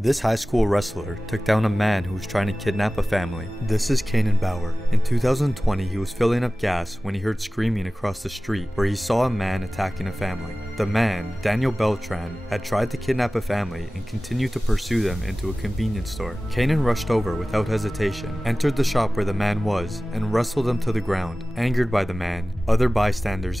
This high school wrestler took down a man who was trying to kidnap a family. This is Canaan Bower. In 2020, he was filling up gas when he heard screaming across the street where he saw a man attacking a family. The man, Daniel Beltran, had tried to kidnap a family and continued to pursue them into a convenience store. Canaan rushed over without hesitation, entered the shop where the man was, and wrestled him to the ground. Angered by the man, other bystanders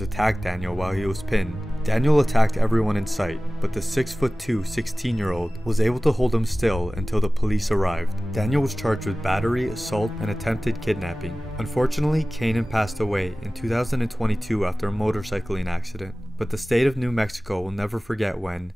attacked Daniel while he was pinned. Daniel attacked everyone in sight, but the 6'2 16 year old was able to hold him still until the police arrived. Daniel was charged with battery, assault, and attempted kidnapping. Unfortunately, Canaan passed away in 2022 after a motorcycling accident. But the state of New Mexico will never forget when,